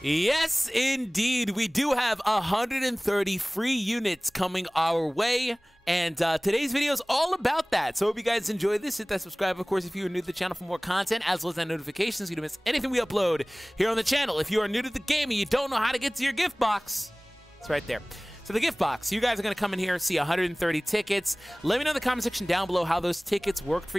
Yes, indeed. We do have 130 free units coming our way. And uh, today's video is all about that. So hope you guys enjoyed this. Hit that subscribe, of course, if you are new to the channel for more content, as well as that notifications. You don't miss anything we upload here on the channel. If you are new to the game and you don't know how to get to your gift box, it's right there. So the gift box, you guys are going to come in here, see 130 tickets. Let me know in the comment section down below how those tickets worked for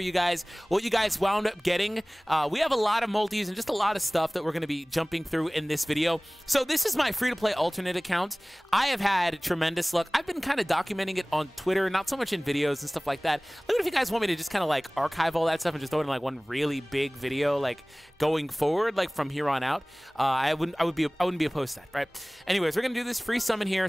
you guys, what you guys wound up getting. Uh, we have a lot of multis and just a lot of stuff that we're going to be jumping through in this video. So this is my free-to-play alternate account. I have had tremendous luck. I've been kind of documenting it on Twitter, not so much in videos and stuff like that. Let me know if you guys want me to just kind of like archive all that stuff and just throw it in like one really big video, like going forward, like from here on out. Uh, I wouldn't, I would be, I wouldn't be opposed to that, right? Anyways, we're gonna do this free summon here,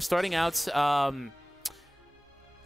starting out um,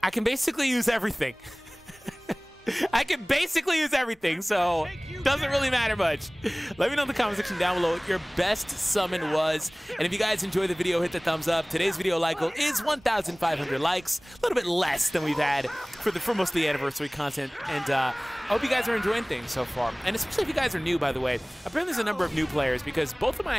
I can basically use everything. I can basically use everything, so doesn't really matter much. Let me know in the comment section down below what your best summon was. And if you guys enjoyed the video, hit the thumbs up. Today's video like goal is 1,500 likes, a little bit less than we've had for the for most of the anniversary content. And uh, I hope you guys are enjoying things so far. And especially if you guys are new, by the way. Apparently there's a number of new players because both of my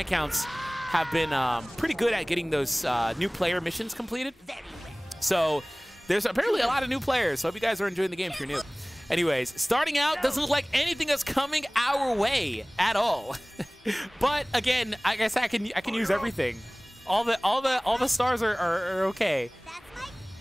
accounts have been um, pretty good at getting those uh, new player missions completed. So there's apparently a lot of new players. So hope you guys are enjoying the game if you're new. Anyways, starting out doesn't look like anything is coming our way at all. but again, I guess I can I can use everything. All the all the all the stars are, are, are okay.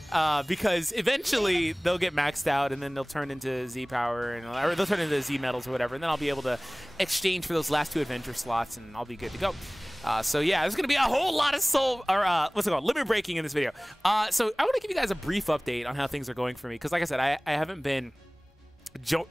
Uh, because eventually they'll get maxed out and then they'll turn into Z power and or they'll turn into Z medals or whatever, and then I'll be able to exchange for those last two adventure slots and I'll be good to go. Uh, so yeah, there's gonna be a whole lot of soul or uh, what's it called, limit breaking in this video. Uh, so I want to give you guys a brief update on how things are going for me because, like I said, I, I haven't been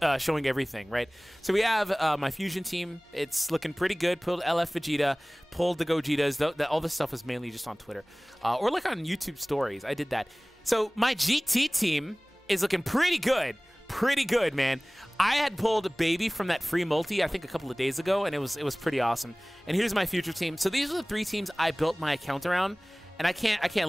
uh, showing everything, right? So we have uh, my fusion team. It's looking pretty good. Pulled LF Vegeta, pulled the Gogetas. The, the, all this stuff was mainly just on Twitter uh, or like on YouTube stories. I did that. So my GT team is looking pretty good pretty good, man. I had pulled Baby from that free multi, I think a couple of days ago, and it was it was pretty awesome. And here's my future team. So these are the three teams I built my account around, and I can't I can't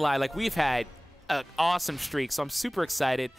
lie, like we've had an awesome streak, so I'm super excited.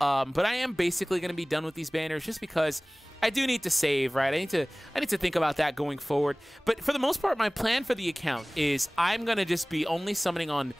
Um, but I am basically going to be done with these banners just because I do need to save, right? I need to I need to think about that going forward. But for the most part, my plan for the account is I'm going to just be only summoning on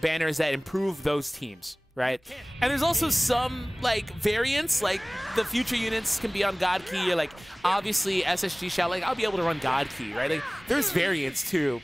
banners that improve those teams, right? And there's also some like variants, like the future units can be on God Ki, or like obviously SSG Shell, like I'll be able to run God Ki, right? Like there's variants too.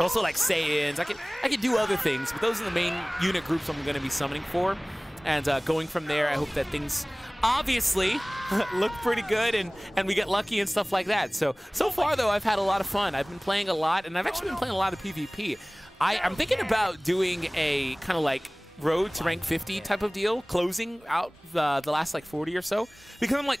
Also like Saiyans, I can I can do other things, but those are the main unit groups I'm going to be summoning for. And uh, going from there, I hope that things obviously look pretty good and, and we get lucky and stuff like that. So, so far though, I've had a lot of fun. I've been playing a lot and I've actually been playing a lot of PvP. I, I'm thinking about doing a kind of like road to rank 50 type of deal, closing out the, the last like 40 or so, because I'm like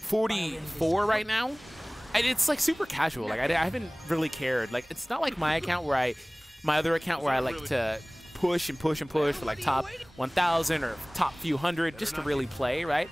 44 right now. And it's like super casual. Like I, I haven't really cared. Like it's not like my account where I, my other account where I like to push and push and push for like top 1,000 or top few hundred just to really play, right?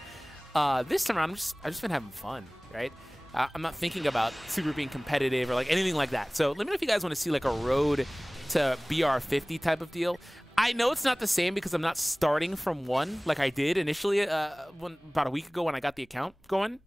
Uh, this time around, I'm just, I've just been having fun, right? Uh, I'm not thinking about super being competitive or like anything like that. So let me know if you guys want to see like a road to BR50 type of deal. I know it's not the same because I'm not starting from one like I did initially uh, when, about a week ago when I got the account going.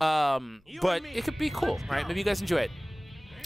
Um, but it could be cool, right? Maybe you guys enjoy it.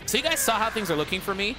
So you guys saw how things are looking for me.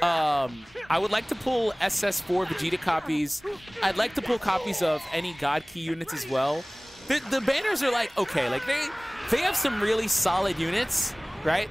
Um, I would like to pull SS4 Vegeta copies. I'd like to pull copies of any God Ki units as well. The, the banners are like, okay, like they, they have some really solid units, right?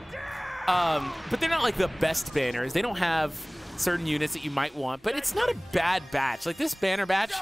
Um, but they're not like the best banners. They don't have certain units that you might want, but it's not a bad batch. Like this banner batch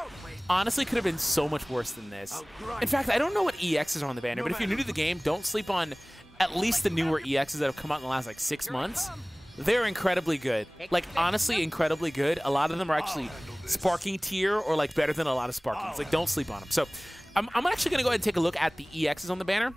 honestly could have been so much worse than this. In fact, I don't know what EXs are on the banner, but if you're new to the game, don't sleep on at least the newer EXs that have come out in the last like six months. They're incredibly good. Like honestly, incredibly good. A lot of them are actually sparking tier or like better than a lot of sparkings. Like don't sleep on them. So I'm, I'm actually gonna go ahead and take a look at the EXs on the banner.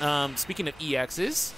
Um, speaking of EXs,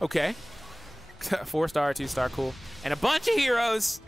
okay. Four star, two star, cool. And a bunch of heroes.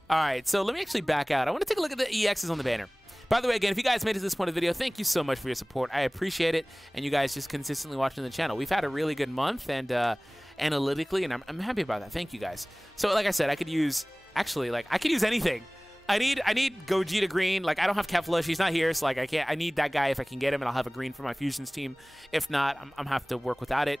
All right, so let me actually back out. I want to take a look at the EXs on the banner. By the way, again, if you guys made it to this point of the video, thank you so much for your support. I appreciate it, and you guys just consistently watching the channel. We've had a really good month, and uh, analytically, and I'm, I'm happy about that. Thank you guys. So, like I said, I could use, actually, like, I could use anything. I need I need Gogeta green. Like I don't have Kefla. She's not here, so like I can't. I need that guy if I can get him, and I'll have a green for my fusions team. If not, I'm, I'm have to work without it.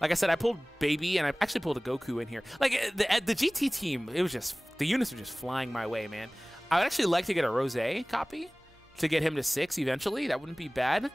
Like I said, I pulled Baby, and I actually pulled a Goku in here. Like uh, the uh, the GT team, it was just the units were just flying my way, man. I would actually like to get a Rose copy to get him to six eventually. That wouldn't be bad.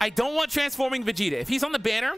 I don't want transforming Vegeta. If he's on the banner,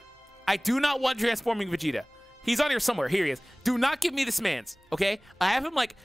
I do not want transforming Vegeta. He's on here somewhere. Here he is. Do not give me this man's, okay? I have him like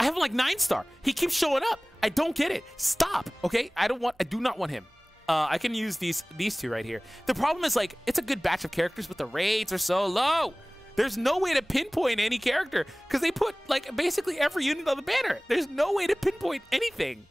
I have him like nine star. He keeps showing up. I don't get it. Stop. Okay. I don't want. I do not want him. Uh, I can use these these two right here. The problem is like it's a good batch of characters, but the rates are so low. There's no way to pinpoint any character because they put like basically every unit on the banner. There's no way to pinpoint anything.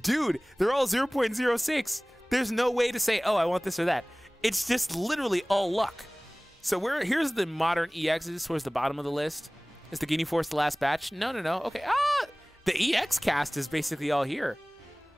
Dude, they're all 0.06. There's no way to say, oh, I want this or that. It's just literally all luck. So we're here's the modern EXs towards the bottom of the list. Is the Ginyu Force the last batch? No, no, no. Okay. Ah, the EX cast is basically all here.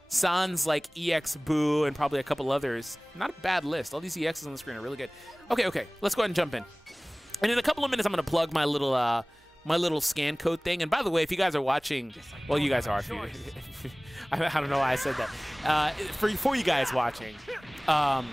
Sans, like EX Boo, and probably a couple others. Not a bad list. All these EXs on the screen are really good. Okay, okay. Let's go ahead and jump in. And in a couple of minutes, I'm going to plug my little uh, my little scan code thing. And by the way, if you guys are watching, well, you guys are. I don't know why I said that. Uh, for, for you guys watching, um,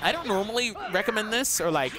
I don't normally recommend this or like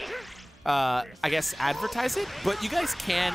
uh, I guess, advertise it. But you guys can.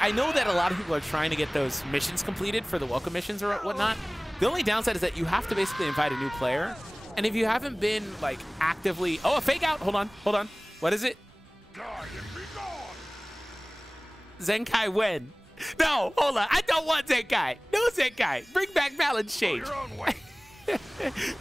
I know that a lot of people are trying to get those missions completed for the welcome missions or whatnot. The only downside is that you have to basically invite a new player. And if you haven't been, like, actively... Oh, a fake out! Hold on, hold on. What is it? Zenkai win. No, hold on. I don't want Zenkai. No Zenkai. Bring back balance Shade.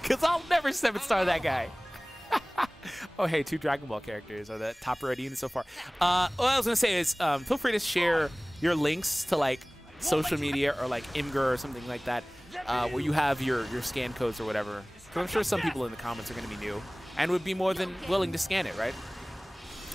Because I'll never seven-star that guy. oh, hey, two Dragon Ball characters are the top rated so far. Uh, what I was going to say is um, feel free to share your links to, like, social media or, like, Imgur or something like that uh, where you have your, your scan codes or whatever. Because I'm sure some people in the comments are going to be new and would be more than willing to scan it, right?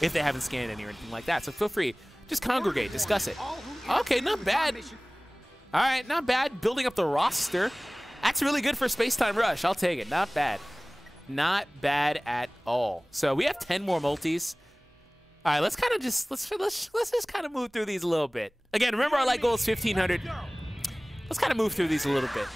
If they haven't scanned any or anything like that. So feel free. Just congregate. Discuss it. Okay, not bad. All right, not bad. Building up the roster. That's really good for Space Time Rush. I'll take it. Not bad. Not bad at all. So we have 10 more multis. All right, let's kind of just let's let's let's just kind of move through these a little bit. Again, remember our light goal is 1500. Let's kind of move through these a little bit.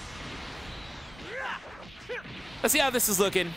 Let's see how this is looking.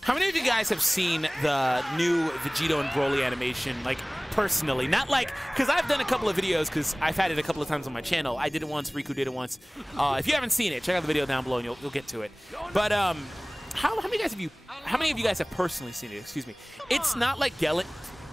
How many of you guys have seen the new Vegito and Broly animation, like, personally? Not like, because I've done a couple of videos, because I've had it a couple of times on my channel. I did it once, Riku did it once. Uh, if you haven't seen it, check out the video down below and you'll, you'll get to it. But, um, how, how many guys have you, how many of you guys have personally seen it? Excuse me. It's not like Gellin,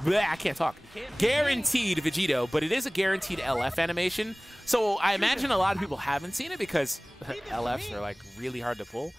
bleh, I can't talk. Guaranteed Vegito, but it is a guaranteed LF animation. So I imagine a lot of people haven't seen it because LFs are like really hard to pull.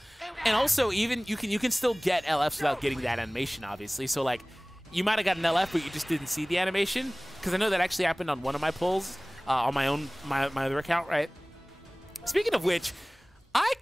And also, even you can you can still get LFs without getting that animation, obviously. So like, you might have got an LF, but you just didn't see the animation. Because I know that actually happened on one of my pulls uh, on my own my my other account, right? Speaking of which, I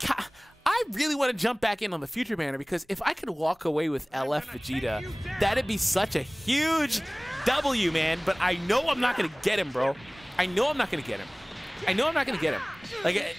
I really want to jump back in on the future banner because if I could walk away with LF Vegeta, that'd be such a huge W, man. But I know I'm not gonna get him, bro. I know I'm not gonna get him. I know I'm not gonna get him. Like,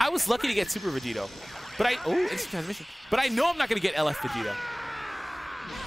I was lucky to get Super Vegito. But I, oh, instant transmission. But I know I'm not going to get LF Vegeta.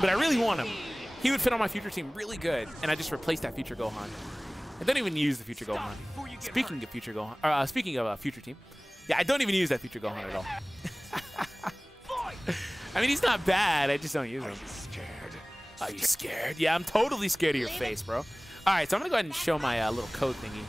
But I really want him. He would fit on my future team really good, and I just replaced that future Gohan. I don't even use the future Gohan. Speaking of future Gohan, uh, speaking of uh, future team, yeah, I don't even use that future Gohan at all. I mean, he's not bad. I just don't use him. Are you scared? Yeah, I'm totally scared of your face, bro. All right, so I'm gonna go ahead and show my uh, little code thingy.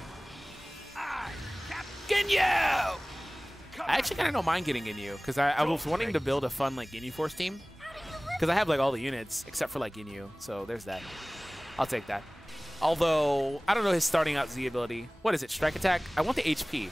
Ginyu! I actually kind of don't mind getting Ginyu because I, I, was wanting to build a fun like Ginyu Force team because I have like all the units except for like Inu, So there's that. I'll take that. Although I don't know his starting out Z ability. What is it? Strike attack? I want the HP.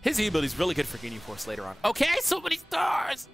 His Z ability is really good for Ginyu Force later on. Okay, so many stars.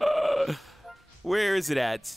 Uh, where is it at?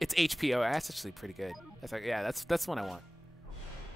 It's HP. Oh, that's actually pretty good. That's like yeah, that's that's one I want.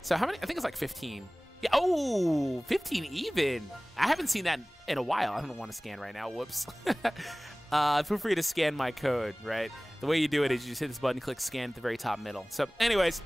So how many? I think it's like 15. Yeah, oh, 15 even. I haven't seen that in a while. I don't want to scan right now. Whoops. uh, feel free to scan my code, right? The way you do it is you just hit this button, click scan at the very top middle. So anyways,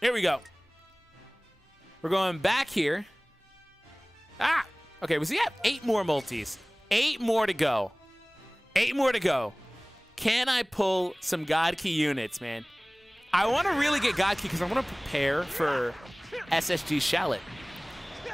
here we go. We're going back here. Ah, okay, we see have eight more multis. Eight more to go. Eight more to go. Can I pull some God Ki units, man? I want to really get God Ki because I want to prepare for SSG Shallot.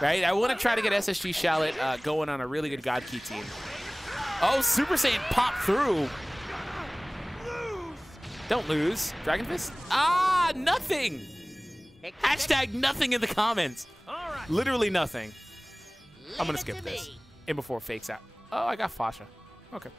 Right? I want to try to get SSG Shallot uh, going on a really good God Ki team. Oh, Super Saiyan popped through. Don't lose. Dragon Fist? Ah, nothing. Hashtag nothing in the comments. Literally nothing. I'm going to skip this. And before fakes out. Oh, I got Fasha. Okay.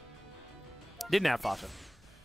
Didn't have Fasha.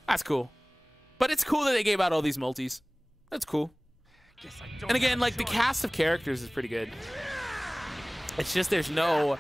That's cool. But it's cool that they gave out all these multis. That's cool. And again, like the cast of characters is pretty good. It's just there's no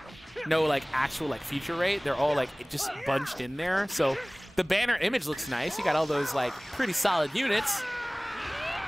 no like actual like feature rate. They're all like just bunched in there. So the banner image looks nice. You got all those like pretty solid units.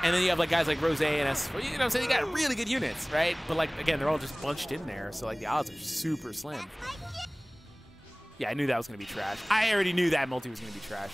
And then you have like guys like Rose and S. You know what I'm saying? You got really good units, right? But like again, they're all just bunched in there. So like the odds are super slim. Yeah, I knew that was gonna be trash. I already knew that multi was gonna be trash.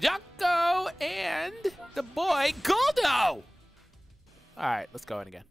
Jocko and the boy Guldo. All right, let's go in again.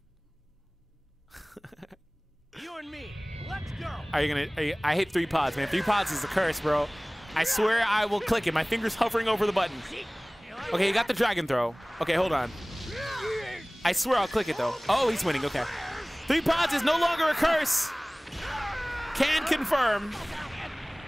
you and me, let's go. Are you gonna? Are you, I hate three pods, man. Three pods is a curse, bro. I swear I will click it. My finger's hovering over the button. Okay, you got the dragon throw. Okay, hold on. I swear I'll click it though. Oh, he's winning. Okay. Three pods is no longer a curse. Can confirm.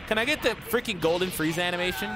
Can I get the freaking golden Frieza animation?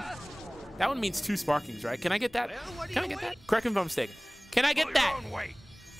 That one means two sparkings, right? Can I get that? Can I get that? Correct me if I'm mistaken. Can I get oh, that?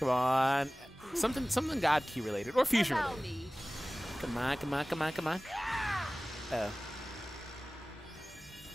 Come on. Something something God Ki related or fusion related. Come on, come on, come on, come on. Oh.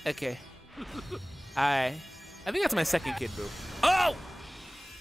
Okay. I I think that's my second kid boo. Oh!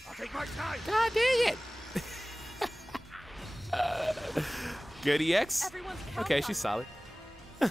I'll take my time. God dang it! Good EX? Okay, she's solid.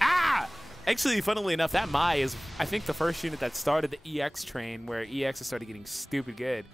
ah! Actually, funnily enough, that Mai is, I think, the first unit that started the EX train where EX started getting stupid good.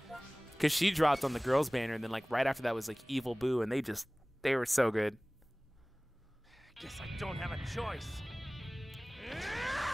Because she dropped on the girls' banner, and then, like, right after that was, like, Evil Boo, and they just, they were so good. Guess I don't have a choice.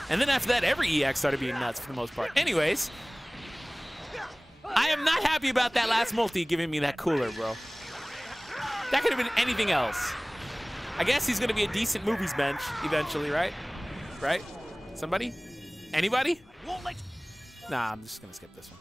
And then after that, every EX started being nuts for the most part. Anyways, I am not happy about that last multi giving me that Cooler, bro. That could have been anything else. I guess he's going to be a decent movies bench eventually, right? Right? Somebody? Anybody? Nah, I'm just going to skip this one.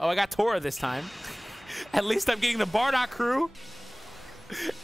Oh, I got Tora this time. At least I'm getting the Bardock crew.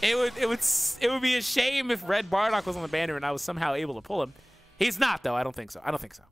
It would it would it would be a shame if Red Bardock was on the banner and I was somehow able to pull him. He's not though. I don't think so. I don't think so.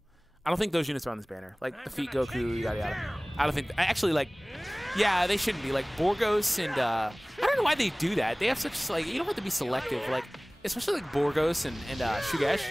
I don't think those units are on this banner. Like defeat Goku, yada yada. I don't think. Actually, like, yeah, they shouldn't be. Like Borgos and uh, I don't know why they do that. They have such like you don't have to be selective. Like especially like Borgos and and uh, Shugesh,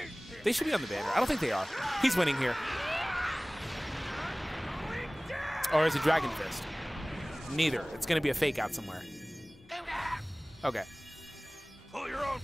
they should be on the banner. I don't think they are. He's winning here. Or is it Dragon Fist? Neither. It's gonna be a fake out somewhere. Okay. Pull your own.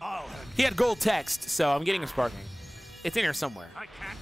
I'll He had gold text, so I'm getting a sparking. It's in here somewhere. I can't.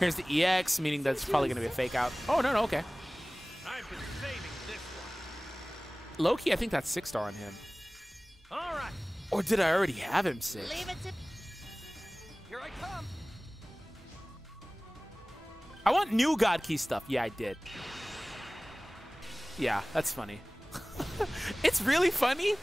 Here's the EX, meaning that's probably going to be a fake out. Oh, no, no, okay. I've been saving this one. Loki, I think that's six star on him. All right. Or did I already have him six? I want new God Ki stuff. Yeah, I did. Yeah, that's funny. it's really funny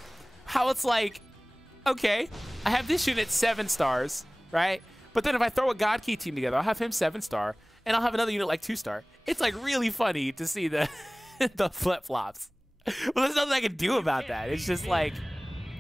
how it's like, okay, I have this unit seven stars, right? But then if I throw a God Ki team together, I'll have him seven star, and I'll have another unit like two star. It's like really funny to see the the flip flops. Well, there's nothing I can do about that. It's just like,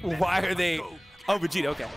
why are they? Oh, Vegeta. Okay.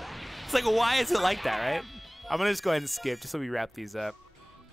It's like, why is it like that, right? I'm gonna just go ahead and skip just so we wrap these up.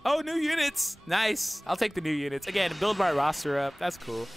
Oh, new units. Nice. I'll take the new units. Again, build my roster up. That's cool.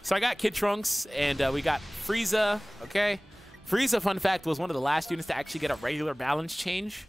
So I got Kid Trunks, and uh, we got Frieza, okay? Frieza, fun fact, was one of the last units to actually get a regular balance change.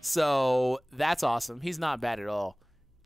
So that's awesome. He's not bad at all.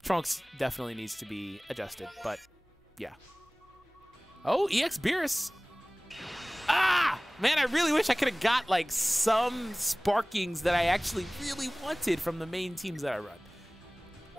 Trunks definitely needs to be adjusted, but yeah. Oh, EX Beerus. Ah! Man, I really wish I could have got like some sparkings that I actually really wanted from the main teams that I run.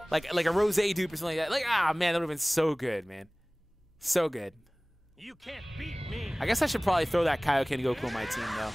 Like like a Rose dupe or something like that. Like, ah, man, that would have been so good, man. So good. You can't beat me. I guess I should probably throw that Kaioken Goku on my team, though.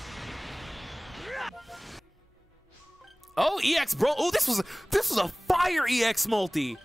Oh, EX, bro. Oh, this was this was a fire EX multi.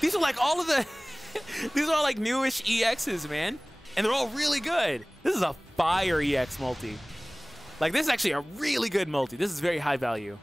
These are like all of the these are all like newish EXs, man. And they're all really good. This is a fire EX multi. Like this is actually a really good multi. This is very high value.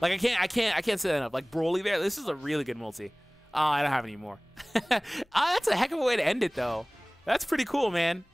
Like I can't I can't I can't say that enough. Like Broly there, this is a really good multi. Oh, I don't have any more. ah, that's a heck of a way to end it though. That's pretty cool, man.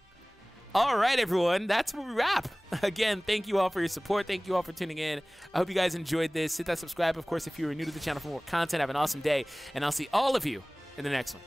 All right, everyone. That's where we wrap. Again, thank you all for your support. Thank you all for tuning in. I hope you guys enjoyed this. Hit that subscribe, of course, if you are new to the channel for more content. Have an awesome day, and I'll see all of you in the next one.